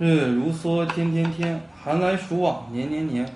日月如梭，天天天，寒来暑往，年年年。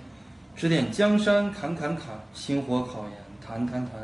指点江山，砍砍砍；星火考研，谈谈谈。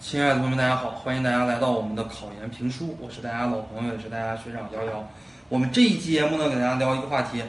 亲爱的同学们，大家好，欢迎大家来到我们的考研评书，我是大家老朋友，也是大家学长瑶瑶。我们这一期节目呢，给大家聊一个话题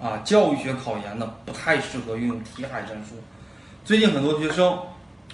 啊，教育学考研呢不太适合运用题海战术。最近很多学生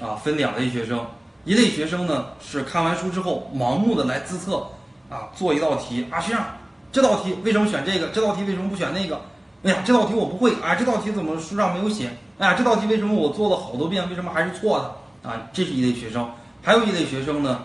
啊，分两类学生，一类学生呢是看完书之后盲目的来自测啊，做一道题啊，学长。这道题为什么选这个？这道题为什么不选那个？哎呀，这道题我不会啊！这道题怎么书上没有写？哎呀，这道题为什么我做了好多遍，为什么还是错的？啊，这是一类学生。还有一类学生呢，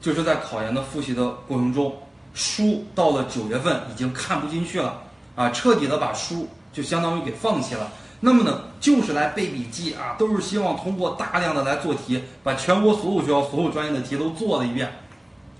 就是在考研的复习的过程中，书到了九月份已经看不进去了啊，彻底的把书就相当于给放弃了。那么呢，就是来背笔记啊，都是希望通过大量的来做题，把全国所有学校所有专业的题都做了一遍。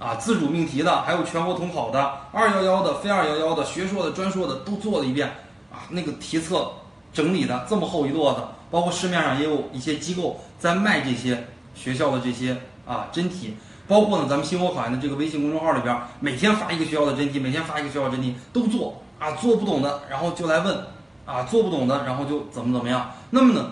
啊，自主命题的，还有全国统考的，二幺幺的，非二幺幺的，学硕的、专硕的都做了一遍。啊，那个题册整理的这么厚一摞子，包括市面上也有一些机构在卖这些学校的这些啊真题，包括呢咱们星火考研的这个微信公众号里边，每天发一个学校的真题，每天发一个学校真题都做啊，做不懂的然后就来问，啊，做不懂的然后就怎么怎么样。那么呢，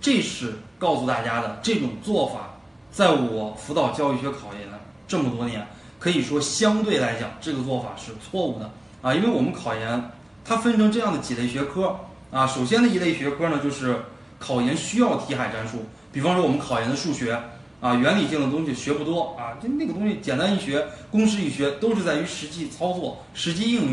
这是告诉大家的这种做法，在我辅导教育学考研这么多年。可以说，相对来讲，这个做法是错误的啊，因为我们考研它分成这样的几类学科啊。首先的一类学科呢，就是考研需要题海战术，比方说我们考研的数学啊，原理性的东西学不多啊，就那个东西简单一学，公式一学，都是在于实际操作、实际应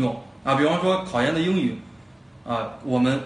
用啊。比方说考研的英语啊，我们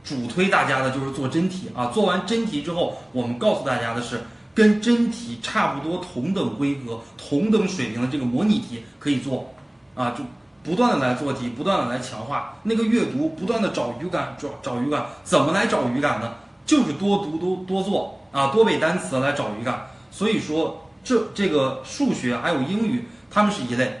主推大家的就是做真题啊，做完真题之后，我们告诉大家的是。跟真题差不多、同等规格、同等水平的这个模拟题可以做，啊，就不断的来做题，不断的来强化那个阅读，不断的找语感，找找语感，怎么来找语感呢？就是多读、多多做啊，多背单词来找语感。所以说，这这个数学还有英语，他们是一类。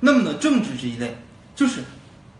那么呢，政治是一类，就是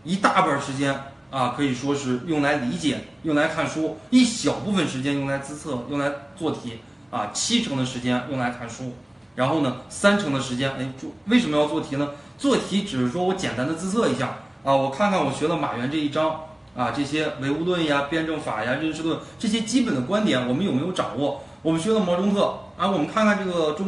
一大半时间啊，可以说是用来理解、用来看书，一小部分时间用来自测、用来做题。啊，七成的时间用来看书，然后呢，三成的时间，哎，就为什么要做题呢？做题只是说我简单的自测一下啊，我看看我学了马原这一章啊，这些唯物论呀、辩证法呀、认识论这些基本的观点，我们有没有掌握？我们学了毛中特啊，我们看看这个中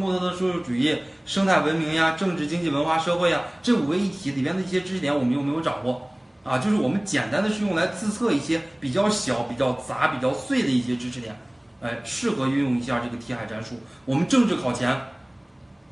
国特色社会主义、生态文明呀、政治经济文化社会呀这五位一体里边的一些知识点，我们有没有掌握？啊，就是我们简单的是用来自测一些比较小、比较杂、比较碎的一些知识点。哎，适合运用一下这个题海战术。我们政治考前，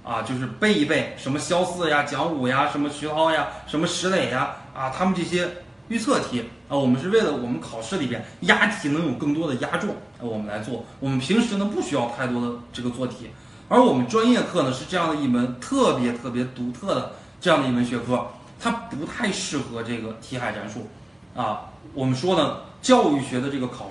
啊，就是背一背什么萧四呀、蒋武呀、什么徐涛呀、什么石磊呀，啊，他们这些预测题啊，我们是为了我们考试里边押题能有更多的押中，我们来做。我们平时呢不需要太多的这个做题，而我们专业课呢是这样的一门特别特别独特的这样的一门学科，它不太适合这个题海战术。啊，我们说呢，教育学的这个考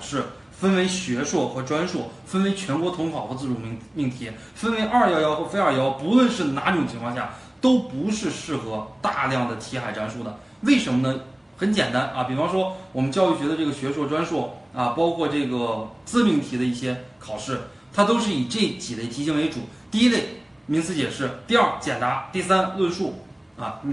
试。分为学硕和专硕，分为全国统考和自主命命题，分为二幺幺和非二幺。不论是哪种情况下，都不是适合大量的题海战术的。为什么呢？很简单啊，比方说我们教育学的这个学硕、专硕啊，包括这个自命题的一些考试，它都是以这几类题型为主。第一类名词解释，第二简答，第三论述。啊，你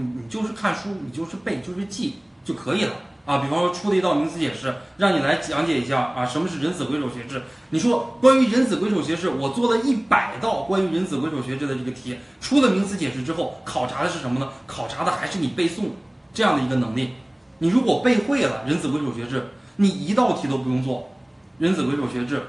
你就是看书，你就是背，就是记就可以了。啊，比方说出了一道名词解释，让你来讲解一下啊，什么是人子归首学制？你说关于人子归首学制，我做了一百道关于人子归首学制的这个题，出了名词解释之后，考察的是什么呢？考察的还是你背诵这样的一个能力。你如果背会了人子归首学制，你一道题都不用做，人子归首学制，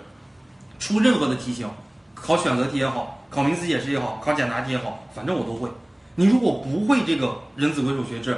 出任何的题型，考选择题也好，考名词解释也好，考简答题也好，反正我都会。你如果不会这个人子归首学制，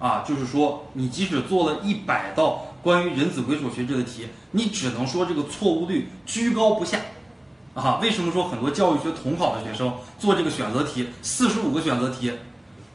啊，就是说，你即使做了一百道关于人子归所学制的题，你只能说这个错误率居高不下，啊，为什么说很多教育学统考的学生做这个选择题，四十五个选择题，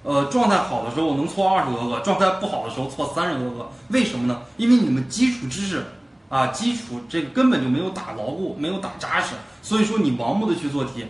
呃，状态好的时候能错二十多个，状态不好的时候错三十多个，为什么呢？因为你们基础知识，啊，基础这个根本就没有打牢固，没有打扎实，所以说你盲目的去做题，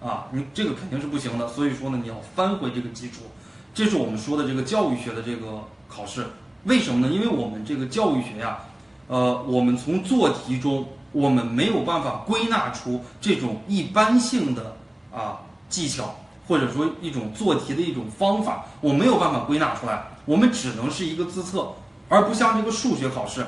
啊，你这个肯定是不行的，所以说呢，你要翻回这个基础。这是我们说的这个教育学的这个考试，为什么呢？因为我们这个教育学呀，呃，我们从做题中，我们没有办法归纳出这种一般性的啊技巧，或者说一种做题的一种方法，我没有办法归纳出来，我们只能是一个自测，而不像这个数学考试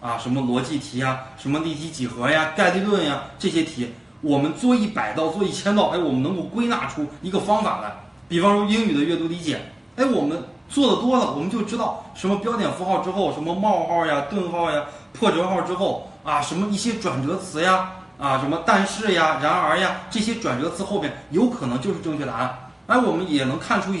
啊，什么逻辑题呀，什么立体几何呀、概率论呀这些题，我们做一百道、做一千道，哎，我们能够归纳出一个方法来。比方说英语的阅读理解，哎，我们做的多了，我们就知道什么标点符号之后，什么冒号呀、顿号呀、破折号之后啊，什么一些转折词呀，啊，什么但是呀、然而呀，这些转折词后边有可能就是正确答案。哎，我们也能看出一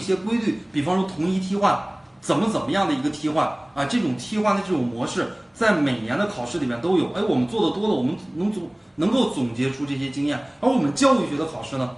些规律，比方说同一替换，怎么怎么样的一个替换啊，这种替换的这种模式，在每年的考试里面都有。哎，我们做的多了，我们能总能够总结出这些经验。而我们教育学的考试呢，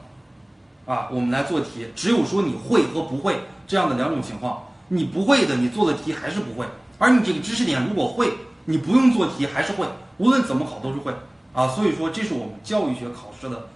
啊，我们来做题，只有说你会和不会这样的两种情况。你不会的，你做的题还是不会；而你这个知识点如果会，你不用做题还是会，无论怎么考都是会啊。所以说，这是我们教育学考试的，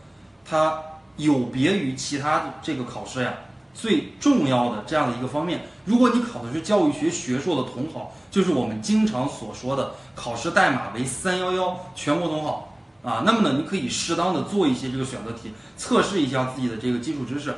它。有别于其他的这个考试呀，最重要的这样的一个方面，如果你考的是教育学学硕的统考，就是我们经常所说的考试代码为三幺幺全国统考啊，那么呢，你可以适当的做一些这个选择题，测试一下自己的这个基础知识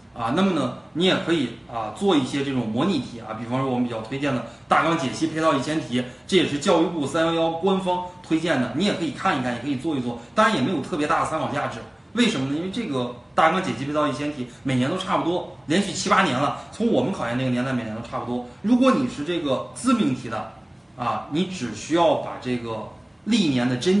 啊，那么呢，你也可以啊做一些这种模拟题啊，比方说我们比较推荐的大纲解析配套一千题，这也是教育部三幺幺官方推荐的，你也可以看一看，也可以做一做，当然也没有特别大的参考价值。为什么呢？因为这个大纲解析配套一千题每年都差不多，连续七八年了。从我们考研那个年代，每年都差不多。如果你是这个自命题的，啊，你只需要把这个历年的真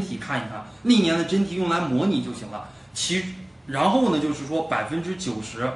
题看一看，历年的真题用来模拟就行了。其然后呢，就是说百分之九十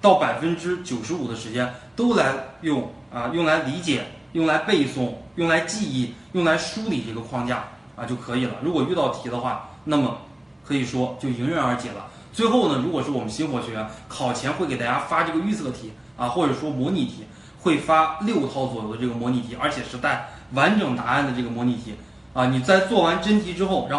到百分之九十五的时间都来用啊，用来理解，用来背诵，用来记忆，用来梳理这个框架啊就可以了。如果遇到题的话，那么。可以说就迎刃而解了。最后呢，如果是我们星火学员，考前会给大家发这个预测题啊，或者说模拟题，会发六套左右的这个模拟题，而且是带完整答案的这个模拟题啊。你在做完真题之后，然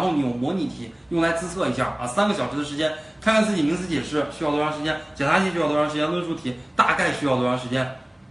后你用模拟题用来自测一下啊，三个小时的时间，看看自己名词解释需要多长时间，简答题需要多长时间，论述题大概需要多长时间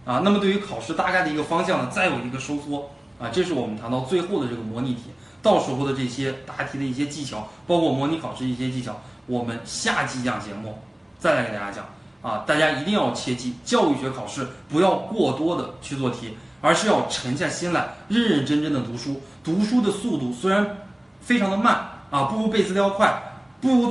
啊。那么对于考试大概的一个方向呢，再有一个收缩啊，这是我们谈到最后的这个模拟题。到时候的这些答题的一些技巧，包括模拟考试一些技巧，我们下期讲节目再来给大家讲啊！大家一定要切记，教育学考试不要过多的去做题，而是要沉下心来，认认真真的读书。读书的速度虽然非常的慢啊，不如背资料快，不如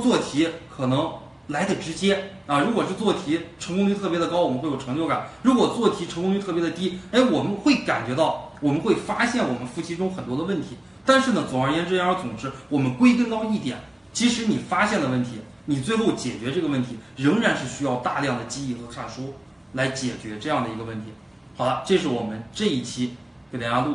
做题可能来的直接啊。如果是做题成功率特别的高，我们会有成就感；如果做题成功率特别的低，哎，我们会感觉到，我们会发现我们复习中很多的问题。但是呢，总而言之，言而总之，我们归根到一点，即使你发现了问题，你最后解决这个问题，仍然是需要大量的记忆和看书来解决这样的一个问题。好了，这是我们这一期给大家录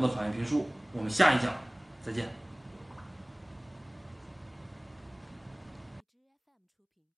的法院评书，我们下一讲再见。